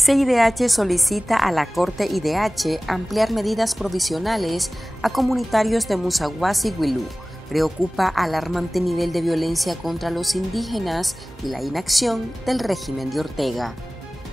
CIDH solicita a la Corte IDH ampliar medidas provisionales a comunitarios de Musaguas y Huilú. Preocupa alarmante nivel de violencia contra los indígenas y la inacción del régimen de Ortega.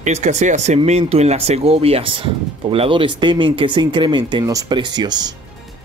Escasea cemento en las Segovias. Pobladores temen que se incrementen los precios.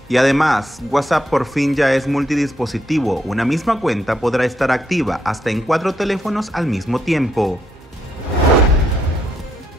Y además, WhatsApp por fin ya es multidispositivo. Una misma cuenta podrá estar activa hasta en cuatro teléfonos al mismo tiempo.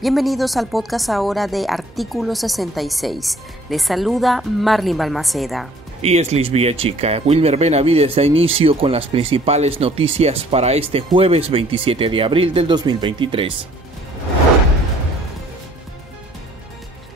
Bienvenidos al podcast ahora de Artículo 66. Les saluda Marlin Balmaceda. Y es Lisbia Chica. Wilmer Benavides da inicio con las principales noticias para este jueves 27 de abril del 2023.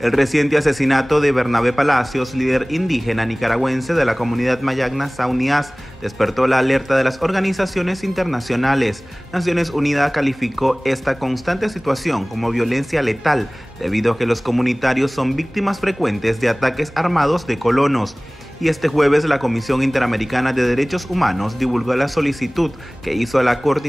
El reciente asesinato de Bernabé Palacios, líder indígena nicaragüense de la comunidad mayagna Saunias, despertó la alerta de las organizaciones internacionales. Naciones Unidas calificó esta constante situación como violencia letal, debido a que los comunitarios son víctimas frecuentes de ataques armados de colonos y este jueves la Comisión Interamericana de Derechos Humanos divulgó la solicitud que hizo a la Corte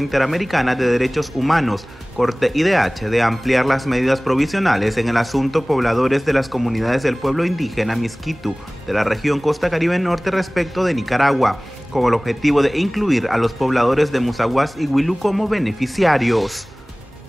Interamericana de Derechos Humanos, Corte IDH, de ampliar las medidas provisionales en el asunto pobladores de las comunidades del pueblo indígena Misquitu de la región Costa Caribe Norte respecto de Nicaragua, con el objetivo de incluir a los pobladores de Musaguas y Huilú como beneficiarios.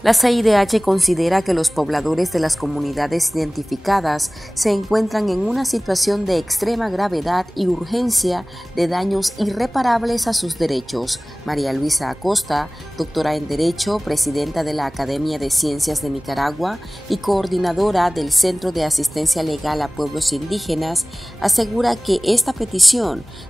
La CIDH considera que los pobladores de las comunidades identificadas se encuentran en una situación de extrema gravedad y urgencia de daños irreparables a sus derechos. María Luisa Acosta, doctora en Derecho, presidenta de la Academia de Ciencias de Nicaragua y coordinadora del Centro de Asistencia Legal a Pueblos Indígenas, asegura que esta petición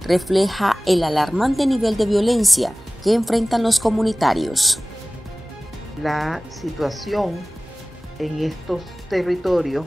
refleja el alarmante nivel de violencia que enfrentan los comunitarios la situación en estos territorios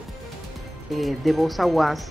eh, de Bozaguas,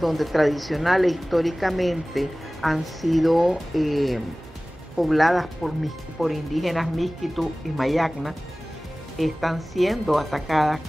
donde tradicional e históricamente han sido eh, pobladas por, indígenas Miskitu y Mayagna, están siendo atacadas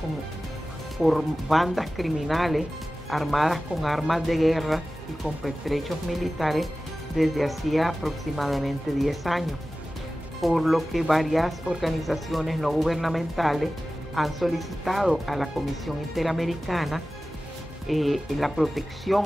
por bandas criminales armadas con armas de guerra y con pertrechos militares desde hacía aproximadamente 10 años por lo que varias organizaciones no gubernamentales han solicitado a la Comisión Interamericana eh, la protección,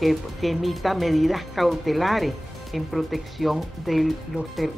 que, emita medidas cautelares en protección del,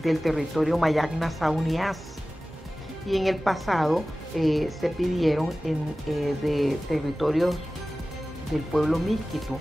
del territorio Mayagna Saunias. Y en el pasado eh, se pidieron en, eh, de territorios del pueblo Miskito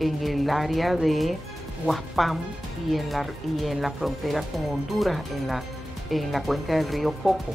en el área de Huaspam y en la, y en frontera con Honduras, en la, en la cuenca del río Coco.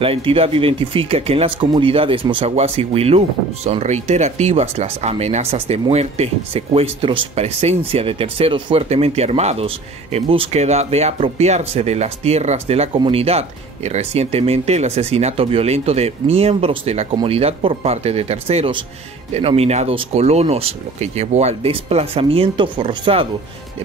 La entidad identifica que en las comunidades Mozaguas y Huilú son reiterativas las amenazas de muerte, secuestros, presencia de terceros fuertemente armados en búsqueda de apropiarse de las tierras de la comunidad y recientemente el asesinato violento de miembros de la comunidad por parte de terceros, denominados colonos, lo que llevó al desplazamiento forzado de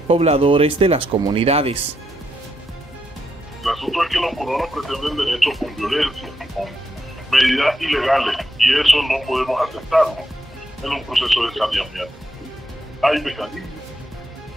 pobladores de las comunidades. El asunto es que los colonos pretenden con violencia, con medidas ilegales, y eso no podemos aceptarlo en un proceso de saneamiento. Hay mecanismos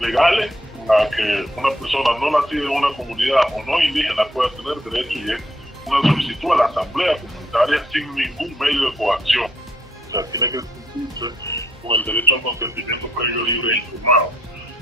legales para que una persona no nacida en una comunidad o no indígena pueda tener derecho y es una solicitud a la asamblea comunitaria sin ningún medio de coacción. O sea, tiene que cumplirse con el derecho al consentimiento previo, libre e informado.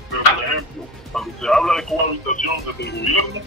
Pero, por ejemplo, cuando se habla de cohabitación desde el gobierno,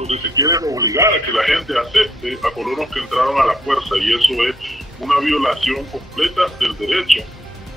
donde se quiere obligar a que la gente acepte a colonos que entraron a la fuerza y eso es una violación completa del derecho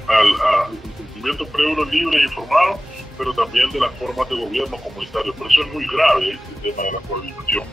al, consentimiento previo, libre e informado, pero también de las formas de gobierno comunitario. Por eso es muy grave este tema de la cohabitación.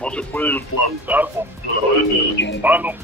No se puede cohabitar con violadores de derechos humanos,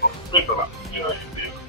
no respeta las comunidades indígenas.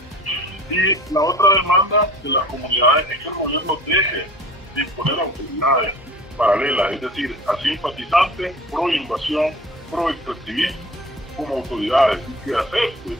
Y la otra demanda de las comunidades es que el gobierno deje de imponer autoridades paralelas, es decir, a simpatizantes pro invasión, pro extractivismo como autoridades y que acepte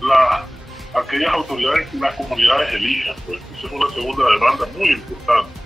la, aquellas autoridades que las comunidades elijan. Pues esa es una segunda demanda muy importante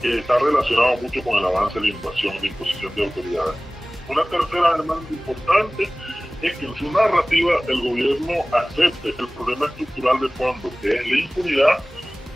que está relacionado mucho con el avance de la invasión y imposición de autoridades. Una tercera demanda importante es que en su narrativa el gobierno acepte el problema estructural de fondo, que es la impunidad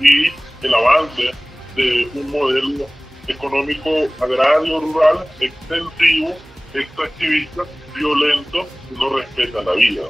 y el avance de un modelo económico agrario rural extensivo extractivista, violento, no respeta la vida.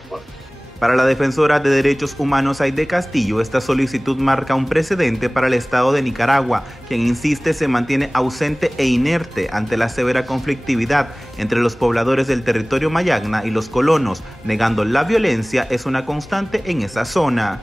Para la defensora de derechos humanos Aide Castillo, esta solicitud marca un precedente para el Estado de Nicaragua, quien insiste se mantiene ausente e inerte ante la severa conflictividad entre los pobladores del territorio Mayagna y los colonos, negando la violencia es una constante en esa zona.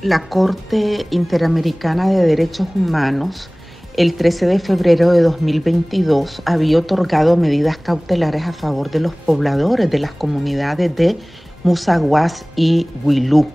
La Corte Interamericana de Derechos Humanos el 13 de febrero de 2022 había otorgado medidas cautelares a favor de los pobladores de las comunidades de Musaguas y Huilú.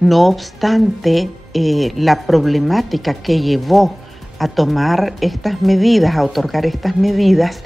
No obstante, eh, la problemática que llevó a tomar estas medidas, a otorgar estas medidas,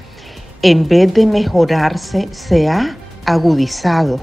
en vez de mejorarse, se ha agudizado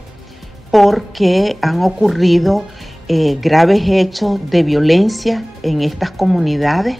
porque han ocurrido eh, graves hechos de violencia en estas comunidades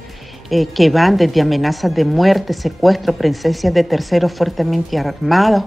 eh, que van desde amenazas de muerte, secuestro, presencia de terceros fuertemente armados,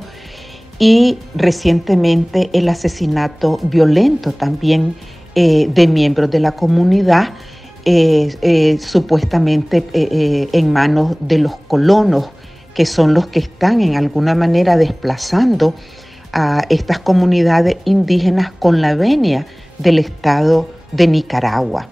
y recientemente el asesinato violento también eh, de miembros de la comunidad, eh, supuestamente en manos de los colonos, que son los que están en alguna manera desplazando a estas comunidades indígenas con la venia del Estado de Nicaragua.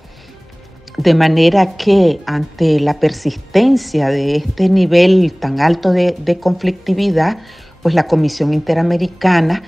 De manera que ante la persistencia de este nivel tan alto de conflictividad, pues la Comisión Interamericana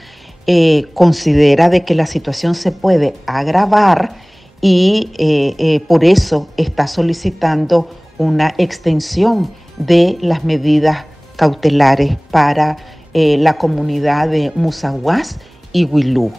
eh, considera de que la situación se puede agravar y eh, eh, por eso está solicitando una extensión de las medidas cautelares para la comunidad de Musaguas y Huilú.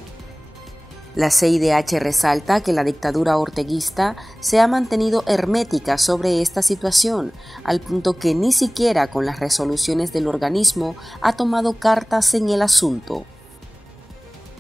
La CIDH resalta que la dictadura orteguista se ha mantenido hermética sobre esta situación, al punto que ni siquiera con las resoluciones del organismo ha tomado cartas en el asunto.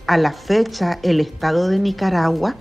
A la fecha, el Estado de Nicaragua,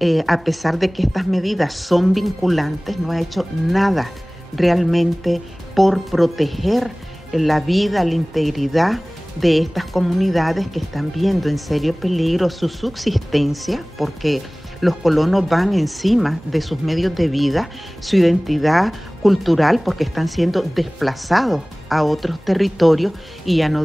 eh, a pesar de que estas medidas son vinculantes, no ha hecho nada realmente por proteger la vida, la integridad de estas comunidades que están viendo en serio peligro su subsistencia porque los colonos van encima de sus medios de vida, su identidad cultural porque están siendo desplazados a otros territorios y ya no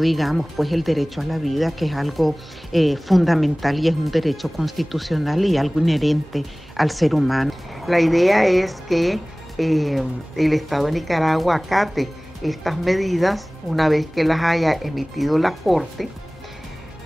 digamos pues el derecho a la vida que es algo eh, fundamental y es un derecho constitucional y algo inherente al ser humano. La idea es que eh, el Estado de Nicaragua acate estas medidas una vez que las haya emitido la Corte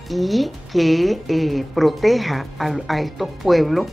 y que eh, proteja a, estos pueblos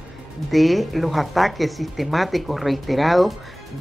de los ataques sistemáticos reiterados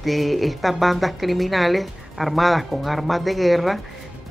de estas bandas criminales armadas con armas de guerra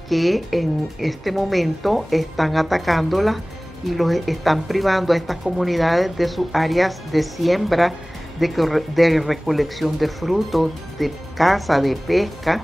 que en este momento están atacándolas y los están privando a estas comunidades de sus áreas de siembra, de, de recolección de frutos, de caza, de pesca,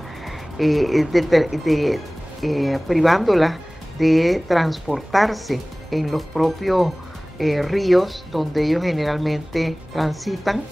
eh, de, eh, privándolas de transportarse en los propios eh, ríos donde ellos generalmente transitan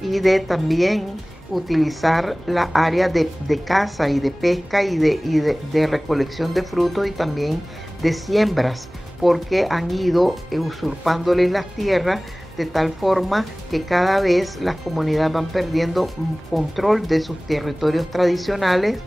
y de también utilizar la área de, caza y de pesca y, de, de, recolección de frutos y también de siembras porque han ido usurpándoles las tierras de tal forma que cada vez las comunidades van perdiendo control de sus territorios tradicionales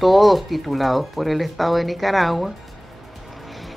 todos titulados por el Estado de Nicaragua,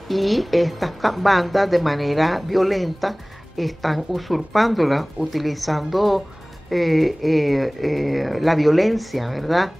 y estas bandas de manera violenta están usurpándola, utilizando eh, eh, eh, la violencia, ¿verdad?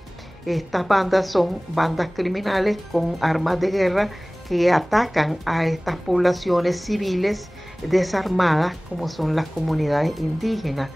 Estas bandas son bandas criminales con armas de guerra que atacan a estas poblaciones civiles desarmadas como son las comunidades indígenas.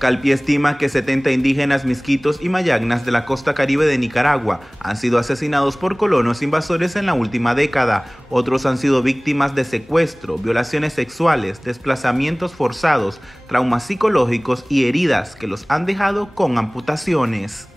Calpi estima que 70 indígenas misquitos y mayagnas de la costa caribe de Nicaragua han sido asesinados por colonos invasores en la última década. Otros han sido víctimas de secuestro, violaciones sexuales, desplazamientos forzados, traumas psicológicos y heridas que los han dejado con amputaciones.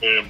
Eh,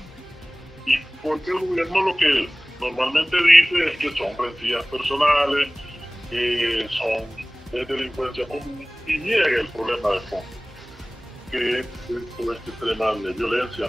y porque el gobierno lo que normalmente dice es que son personales, son de delincuencia común y niega el problema de fondo, que es todo este tema de violencia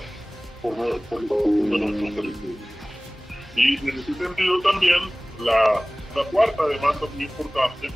por, por, nuestros territorios. Y en ese sentido también la, la cuarta demanda muy importante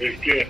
es que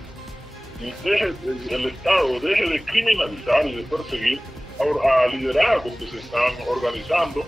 deje, el, Estado deje de criminalizar y de perseguir a, a liderazgos que se están organizando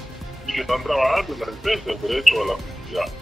y que están trabajando en la defensa del derecho a la comunidad.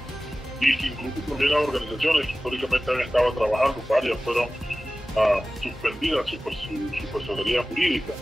Y que incluso también las organizaciones que históricamente han estado trabajando, varias fueron uh, suspendidas su, su, personería jurídica.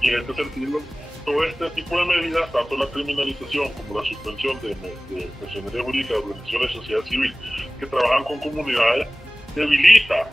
Y en este sentido, todo este tipo de medidas, tanto la criminalización como la suspensión de, de personería jurídica de organizaciones de sociedad civil que trabajan con comunidades, debilita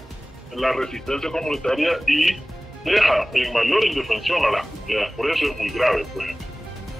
la resistencia comunitaria y deja en mayor indefensión a las comunidades. Por eso es muy grave, por ejemplo.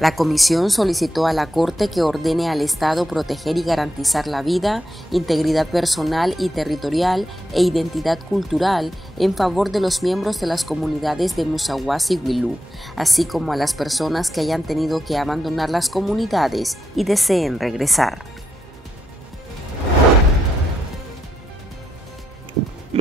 La comisión solicitó a la Corte que ordene al Estado proteger y garantizar la vida, integridad personal y territorial e identidad cultural en favor de los miembros de las comunidades de Musawas y Wilú, así como a las personas que hayan tenido que abandonar las comunidades y deseen regresar.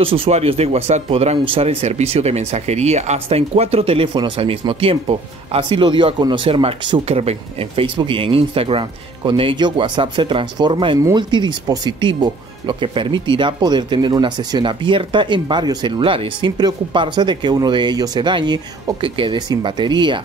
Los usuarios de WhatsApp podrán usar el servicio de mensajería hasta en cuatro teléfonos al mismo tiempo. Así lo dio a conocer Mark Zuckerberg en Facebook y en Instagram. Con ello, WhatsApp se transforma en multidispositivo, lo que permitirá poder tener una sesión abierta en varios celulares sin preocuparse de que uno de ellos se dañe o que quede sin batería.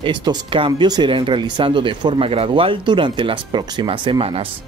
Estos cambios se irán realizando de forma gradual durante las próximas semanas.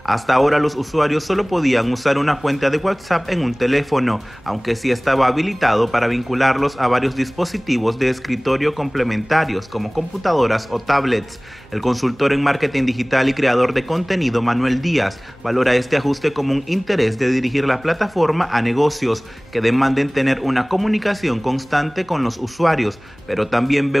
Hasta ahora los usuarios solo podían usar una cuenta de WhatsApp en un teléfono, aunque sí estaba habilitado para vincularlos a varios dispositivos de escritorio complementarios como computadoras o tablets. El consultor en marketing digital y creador de contenido Manuel Díaz valora este ajuste como un interés de dirigir la plataforma a negocios que demanden tener una comunicación constante con los usuarios, pero también ve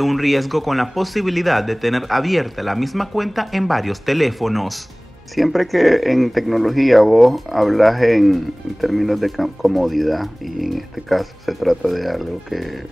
un riesgo con la posibilidad de tener abierta la misma cuenta en varios teléfonos. Siempre que en tecnología vos hablas en, términos de comodidad y en este caso se trata de algo que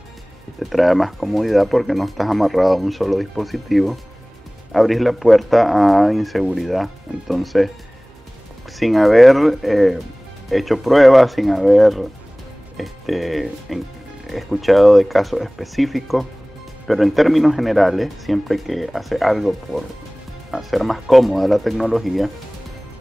te trae más comodidad porque no estás amarrado a un solo dispositivo, abrís la puerta a inseguridad. Entonces, sin haber eh, hecho pruebas, sin haber este, escuchado de casos específicos, pero en términos generales, siempre que hace algo por hacer más cómoda la tecnología,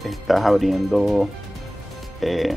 estás abriendo eh,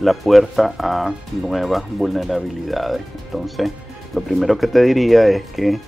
la puerta a nuevas vulnerabilidades. Entonces, lo primero que te diría es que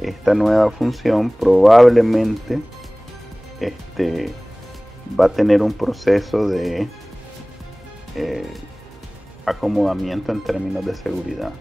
esta nueva función probablemente este, va a tener un proceso de eh, acomodamiento en términos de seguridad.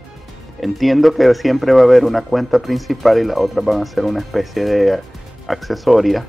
Entiendo que siempre va a haber una cuenta principal y las otras van a ser una especie de accesoria,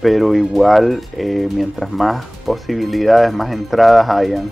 pero igual eh, mientras más posibilidades, más entradas hayan,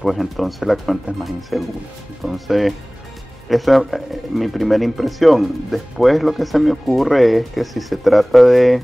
pues entonces la cuenta es más insegura. Entonces, esa es eh, mi primera impresión. Después lo que se me ocurre es que si se trata de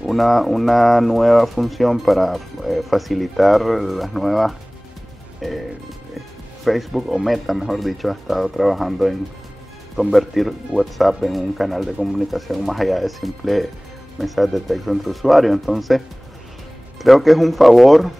una, una nueva función para eh, facilitar las nuevas Facebook o Meta, mejor dicho, ha estado trabajando en convertir WhatsApp en un canal de comunicación más allá de simple mensajes de texto entre usuarios. Entonces, creo que es un favor,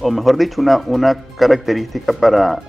o mejor dicho, una, una característica para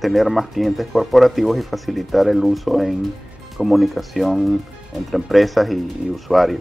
tener más clientes corporativos y facilitar el uso en comunicación entre empresas y usuarios.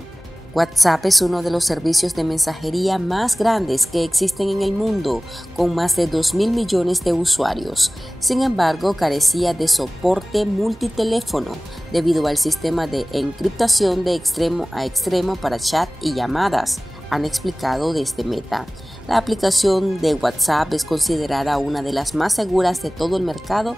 WhatsApp es uno de los servicios de mensajería más grandes que existen en el mundo, con más de 2 mil millones de usuarios. Sin embargo, carecía de soporte multiteléfono debido al sistema de encriptación de extremo a extremo para chat y llamadas, han explicado desde Meta. La aplicación de WhatsApp es considerada una de las más seguras de todo el mercado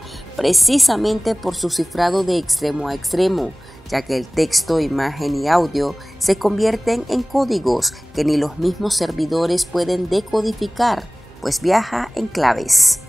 precisamente por su cifrado de extremo a extremo ya que el texto, imagen y audio se convierten en códigos que ni los mismos servidores pueden decodificar, pues viaja en claves.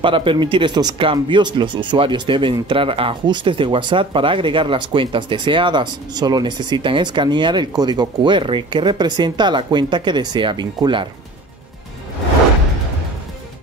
Para permitir estos cambios, los usuarios deben entrar a ajustes de WhatsApp para agregar las cuentas deseadas. Solo necesitan escanear el código QR que representa a la cuenta que desea vincular.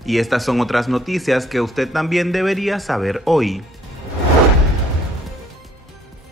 Y estas son otras noticias que usted también debería saber hoy.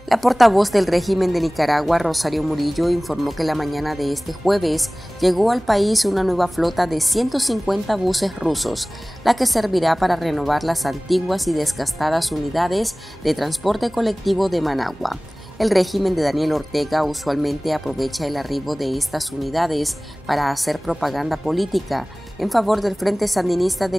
La portavoz del régimen de Nicaragua, Rosario Murillo, informó que la mañana de este jueves llegó al país una nueva flota de 150 buses rusos, la que servirá para renovar las antiguas y desgastadas unidades de transporte colectivo de Managua. El régimen de Daniel Ortega usualmente aprovecha el arribo de estas unidades para hacer propaganda política en favor del Frente Sandinista de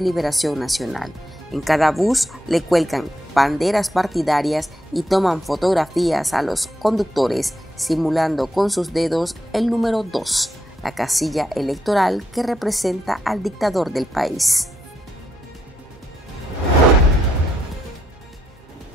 Liberación Nacional. En cada bus le cuelgan banderas partidarias y toman fotografías a los conductores simulando con sus dedos el número 2, la casilla electoral que representa al dictador del país.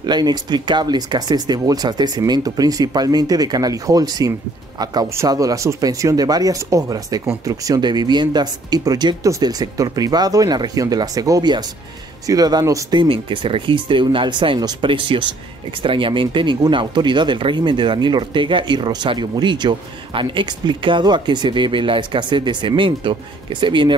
La inexplicable escasez de bolsas de cemento, principalmente de Canal y Holcim, ha causado la suspensión de varias obras de construcción de viviendas y proyectos del sector privado en la región de las Segovias. Ciudadanos temen que se registre un alza en los precios. Extrañamente, ninguna autoridad del régimen de Daniel Ortega y Rosario Murillo han explicado a qué se debe la escasez de cemento que se viene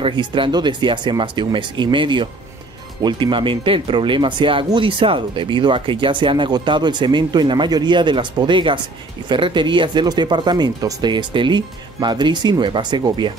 registrando desde hace más de un mes y medio. Últimamente el problema se ha agudizado debido a que ya se han agotado el cemento en la mayoría de las bodegas y ferreterías de los departamentos de Estelí, Madrid y Nueva Segovia.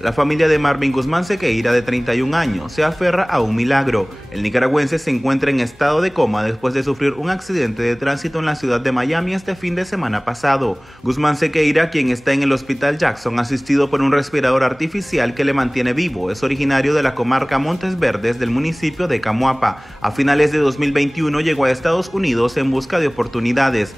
La familia de Marvin Guzmán Sequeira, de 31 años, se aferra a un milagro. El nicaragüense se encuentra en estado de coma después de sufrir un accidente de tránsito en la ciudad de Miami este fin de semana pasado. Guzmán Sequeira, quien está en el hospital Jackson asistido por un respirador artificial que le mantiene vivo, es originario de la comarca Montes Verdes del municipio de Camuapa. A finales de 2021 llegó a Estados Unidos en busca de oportunidades.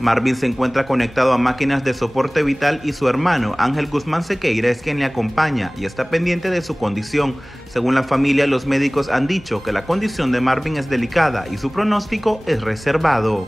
Marvin se encuentra conectado a máquinas de soporte vital y su hermano Ángel Guzmán Sequeira es quien le acompaña y está pendiente de su condición. Según la familia, los médicos han dicho que la condición de Marvin es delicada y su pronóstico es reservado.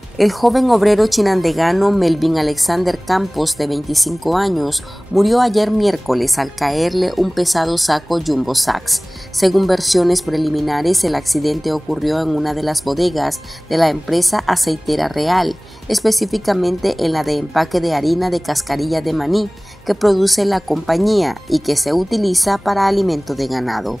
El joven obrero chinandegano Melvin Alexander Campos, de 25 años, murió ayer miércoles al caerle un pesado saco Jumbo Sacks. Según versiones preliminares, el accidente ocurrió en una de las bodegas de la empresa aceitera real, específicamente en la de empaque de harina de cascarilla de maní que produce la compañía y que se utiliza para alimento de ganado.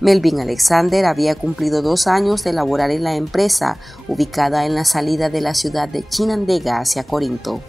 Melvin Alexander había cumplido dos años de laborar en la empresa, ubicada en la salida de la ciudad de Chinandega hacia Corinto.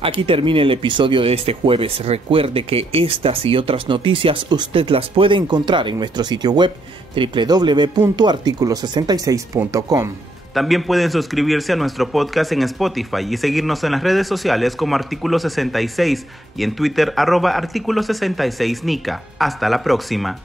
Aquí termina el episodio de este jueves. Recuerde que estas y otras noticias usted las puede encontrar en nuestro sitio web www.articulo66.com. También pueden suscribirse a nuestro podcast en Spotify y seguirnos en las redes sociales como Artículo 66 y en Twitter arroba Artículo 66 Nica. Hasta la próxima.